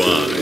goodbye.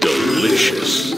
Delicious.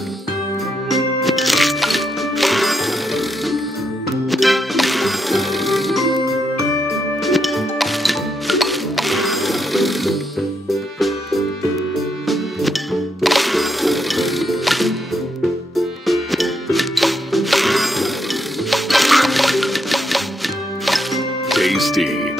tasty.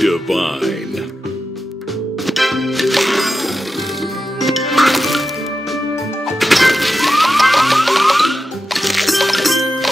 Divine.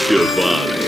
Divine.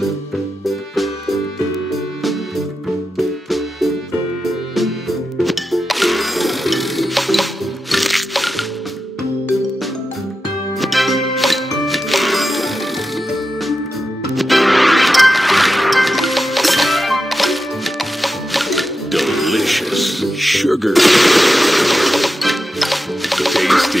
Tasty.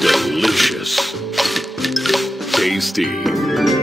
Delicious. Tasty.